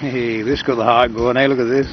Hey, this got the heart going. Hey, look at this.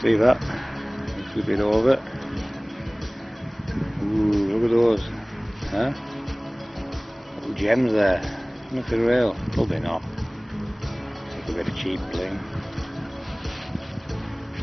See that? Flip it over. Ooh, look at those. Huh? Little gems there. Nothing real. Probably not. Take a bit of cheap bling.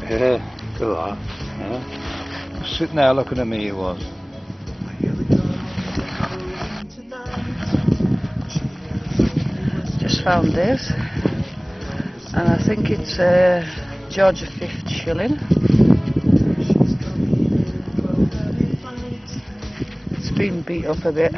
Yeah, look at that. Huh? Sitting there looking at me, he was. Just found this, and I think it's uh, a Georgia fifth shilling. It's been beat up a bit,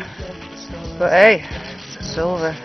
but hey, it's silver.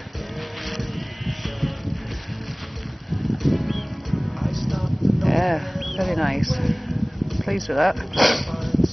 Yeah, very nice. Pleased with that.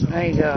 There you go.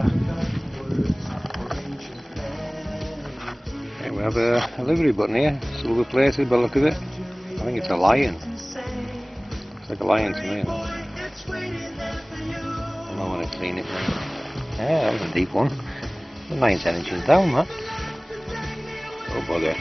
We have a, a livery button here. Silver plated by the look of it. I think it's a lion. Looks like a lion to me. I might want to clean it. Yeah, that was a deep one. Nine ten inches down, that. Oh bugger.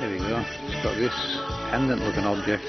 There we go. It's got this pendant looking object.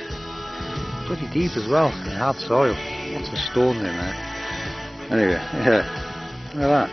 Pretty deep as well, in hard soil. Lots of stone in there. Anyway, yeah. Look at that.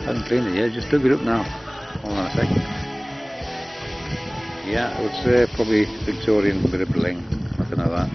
I haven't cleaned it yet, just dug it up now. Hold on a second. Yeah, I would say probably Victorian bit of bling, nothing like that.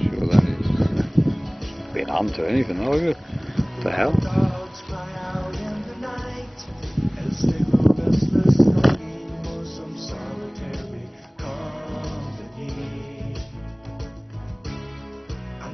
Sure that is. Been onto anything, are you? What the hell?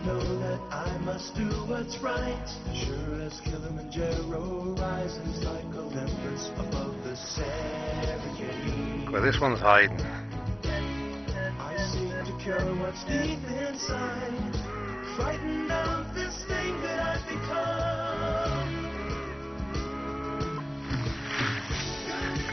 Know that I must do what's right, sure as Kilimanjaro rises like Olympus above the Serengeti. Well, this one's hiding. I seek to cure what's deep inside, frightened of this thing that I've become.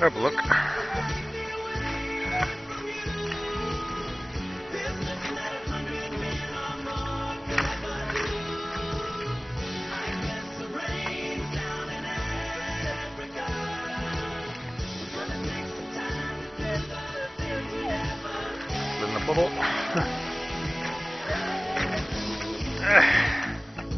Have a look. Bubble.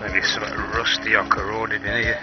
Maybe something rusty or corroded in here.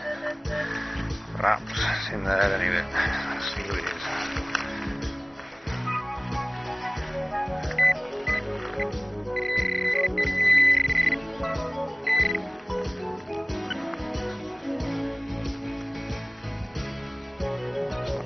Perhaps it's in there anyway. Let's see what it is.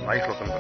Nice looking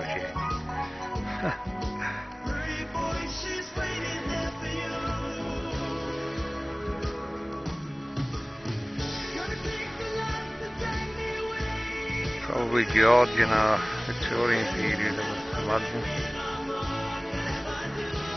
Probably Georgian or Victorian period, I would imagine.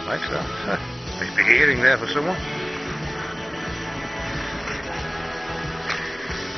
Nice that. Nice big earring there for someone.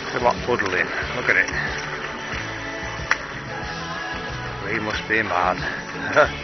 It's a lot puddled in. Look at it. He must be mad.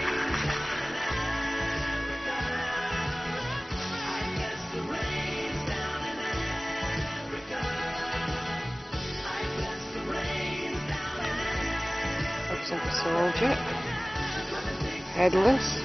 Headless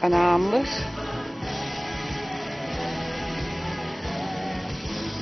and armless.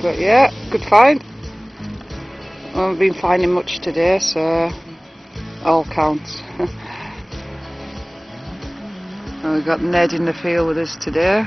But yeah, good find. I haven't been finding much today, so all counts. and we've got Ned in the field with us today.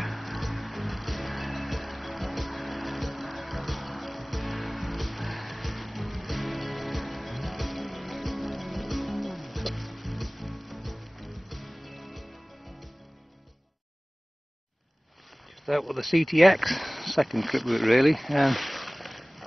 Out with the CTX, second trip it really. Um,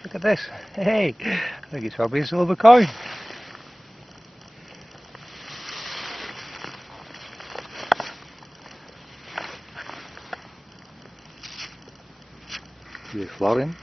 look at this. Hey, I think it's probably a silver coin. It florin?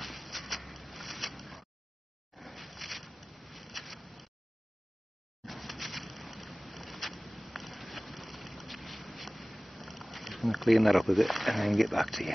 Just going to clean that up a bit and then get back to you.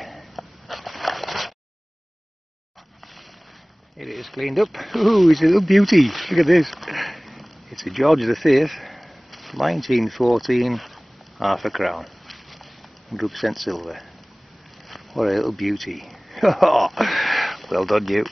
It is cleaned up. Ooh, it's a little beauty. Look at this. It's a George V, 1914, half a crown. 100% silver. What a little beauty. well done you.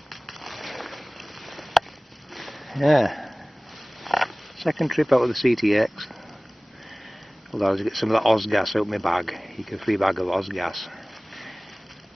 Yeah. Second trip out of the CTX. Although I get some of that Osgas out of my bag. You can free bag of Osgas.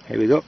Here we go.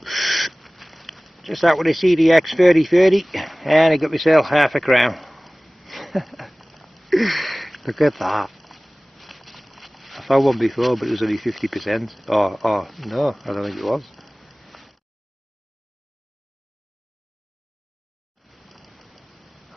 Just out with the CTX 3030 and I got myself half a crown. Look at that. I found one before but it was only 50%. Oh, oh, no, I don't think it was.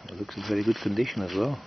It looks in very good condition as well.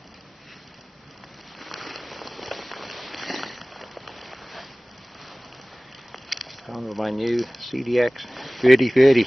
Found with my new CTX 3030.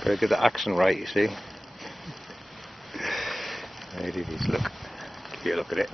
Gotta get the accent right, you see. There it is, look. Give you a look at it.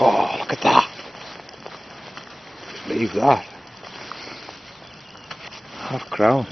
Oh, look at that. Leave that. Half crown.